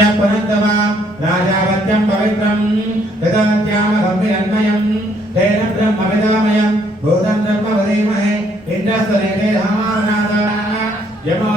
రాజ్ఞ పునర్దవ రాజావత్యం పవిత్రం జగవత్యామ గమ్యన్మయం తేన బ్రహ్మ విదామయం భూతం బ్రహ్మ వదీమహే ఇంద్రస్తరేణే రామానాథ యమో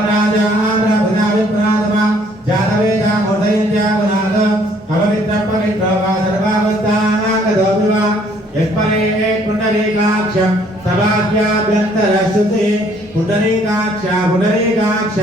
పుండరీకాక్ష పుండరీకాక్ష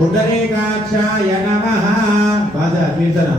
పుండరీకాక్ష నమ. పద కీర్తన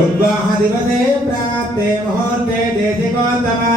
उद्वाह दिवसे प्राप्ते मुहूर्ते देशिकोत्तमा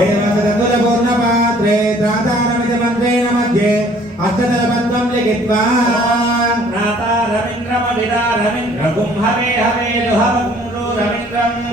देवसदतुलपूर्णपात्रे दातारमिदमन्त्रेण मध्ये अष्टदलबन्धं लिखित्वा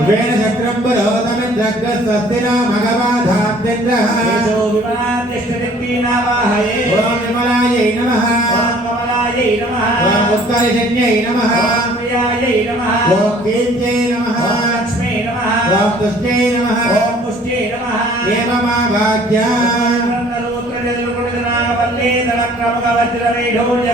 उभेन चक्रं पुरोतमिन्द्रग्रस्वस्तिना मघवाधाब्दिन्द्रः ॐ विमलायै नमः ॐ उत्कलजन्यै नमः ॐ कीर्त्यै नमः ॐ तुष्टै नमः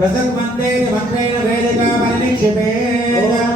ప్రసద్వందే మంత్రేణ వేదకామనిక్షిపే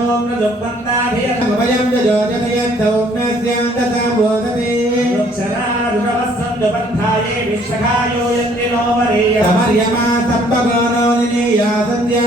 ఓం నృపంతాభియమయం జోజతయంతౌగ్నస్యాంతతామోదతే ృక్షరారుణవస్సందబంధాయే విశ్వకాయో యంతి నోవరేయ సమర్యమా సంభగోనో నినేయా సంధ్యా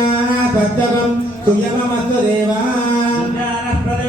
పత్తగం సుయమమస్తు దేవా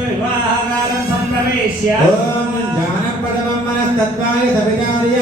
వివాహకారం సంప్రవేశ్య ఓం జానపదమం మనస్తత్వాయ సవికార్య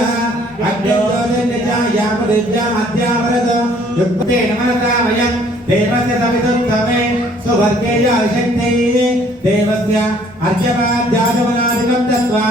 అగ్నిజోజన్యజా యామదివ్యా అధ్యావరదో యుక్తే నమనతామయ దేవస్య సవిదుత్తమే సువర్గేయ శక్తే దేవస్య అర్చపాద్యాదమనాదికం దత్వా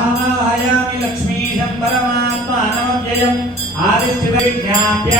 ఆమాయామి లక్ష్మీశం పరమాత్మానం జయం ఆదిష్టివైజ్ఞాప్య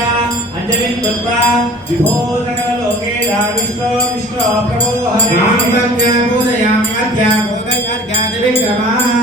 అంజలిం దత్వా విభో సకలలోకే రావిష్ణో విష్ణో ప్రభో హరి నామ సంజ్ఞా బోధయామ్యాద్యా విక్రమా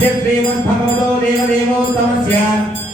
अस्य श्रीमद्भगवतो देवदेवोत्तमस्य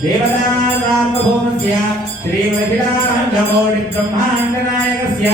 देवतात्मभौमस्य श्रीमहिलाण्डमौलिब्रह्माण्डनायकस्य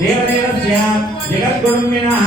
देवदेवस्य, जगद्गुरुमिनः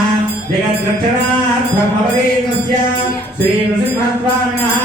जगद्रक्षणार्थमवदेकस्य श्रीनृसिंहस्वामिनः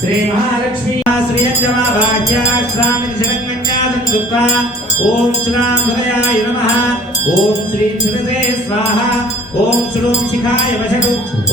श्रीमहालक्ष्मी श्रियञ्जमाभाग्याश्रामिति शरङ्गन्यासङ्कृत्वा ॐ श्रां हृदयाय नमः, ॐ श्रीं शिरसे स्वाहा, ॐ श्रूं शिखाय वषटु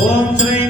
ॐ श्रीं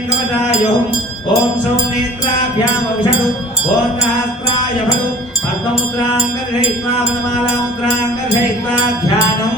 ఓం సౌనేత్రాభ్యామ విషడు ఓం సహస్రాయ భడు పద్మముద్రాంగర్షయిత్వామనమాలాముద్రాంగర్షయిత్వా ధ్యానం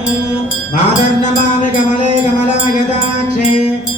మాదన్నమామి కమలే కమలమయదాక్షే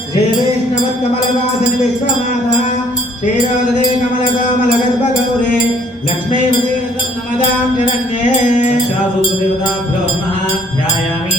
శ్రీవైష్ణవత్కమలవాసని విశ్వమాత శ్రీరాధే కమలకామలగర్భగౌరే లక్ష్మీపతి నమదాం శరణ్యే శాసూత్రదేవతాభ్యో నమః ధ్యాయామి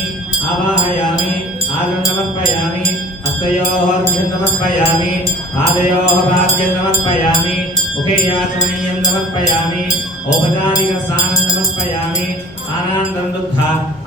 ఆవాహయామి ఆగం సమర్పయామి హస్తయోర్ఘ్యం సమర్పయామి పాదయో భాగ్యం సమర్పయామి ముఖేయాచమనీయం సమర్పయామి ఔపచారిక స్నానం సమర్పయామి ఆనందం దుగ్ధ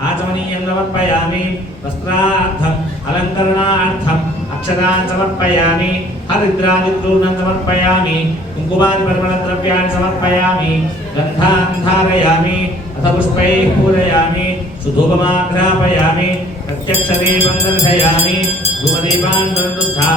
ఆచమనీయం సమర్పయామి వస్త్రార్థం అలంకరణార్థం అక్షరాన్ని సమర్పయామి హరిద్రాదిచూర్ణం సమర్పయామి కుంకుమాది పరిమళ ద్రవ్యాన్ని సమర్పయామి గంధాన్ని ధారయామి అథ పుష్పై పూజయామి शुधोपमाघ्रापयामि प्रत्यक्षदीपं दर्शयामि धूमदीपान् प्ररुद्धा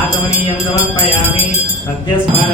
आगमनीयं समर्पयामि सद्यस्मर।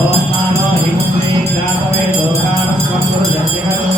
ॐ मानो हिमुने ग्रापवे लोकानस्वं गुरुजन्यहरो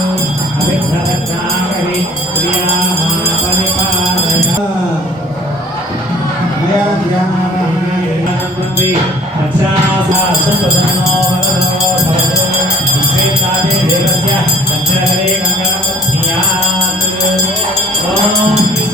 अभिभ्रदग्नामहि क्रियामापरिपालय वरदो भवतु। विश्वेतादि देवस्य पञ्चगले गङ्गापत्रे ఓం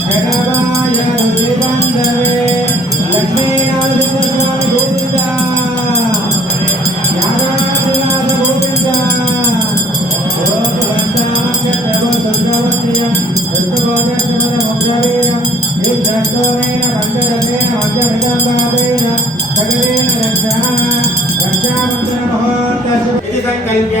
సంకల్ప్య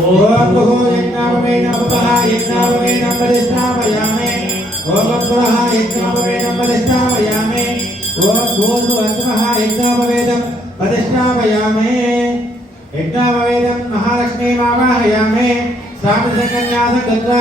ఓం భగో యజ్ఞాపమేన ఉపహ యజ్ఞాపమేన ప్రతిష్టాపయామి ఓం పురః యజ్ఞాపమేన ప్రతిష్టాపయామి ఓం భూర్భు అస్మః యజ్ఞాపవేదం ప్రతిష్టాపయామి యజ్ఞాపవేదం మహాలక్ష్మీమావాహయామి సామసంకన్యాస గత్ర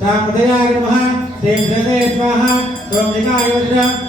సామృదయాయ నమః శ్రీం శ్రీదే స్వాహ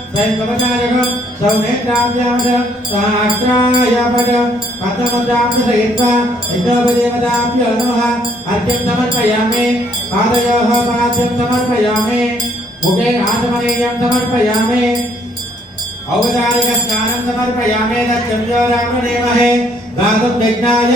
సౌమికాయోజన స్వయం కవచారకం సౌనేత్రాభ్యామజ సహస్రాయాపజ పద్మముద్రాంశ సహిత్వా యజ్ఞోపదేవతాభ్యో నమః అర్ఘ్యం సమర్పయామి. పాదయోః పాద్యం సమర్పయామి ముఖే ఆచమనీయం సమర్పయామి ఔపచారిక స్నానం సమర్పయామి దక్షమ్యో రామనేమహే గాతుం యజ్ఞాయ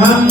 हम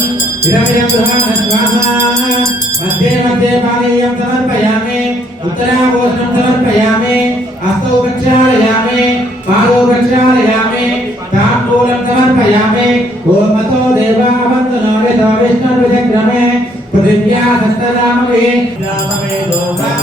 मध्ये मध्ये पानीयं समर्पयामि उत्तराभूषणं समर्पयामि हस्तौ प्रक्षालयामि पादौ प्रक्षालयामि ताम्बूलं समर्पयामि गोमतो देवावन्तनो विष्णुविषक्रमे पृथिव्या सस्तरामवे रामवे लोका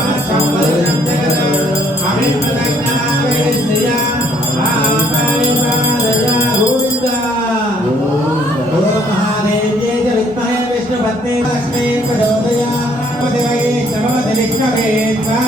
తస్మై ప్రచోదయామదివై సమమతిలిక్కవేత్వా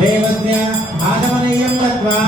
దేవస్య ఆదమనీయం దత్వా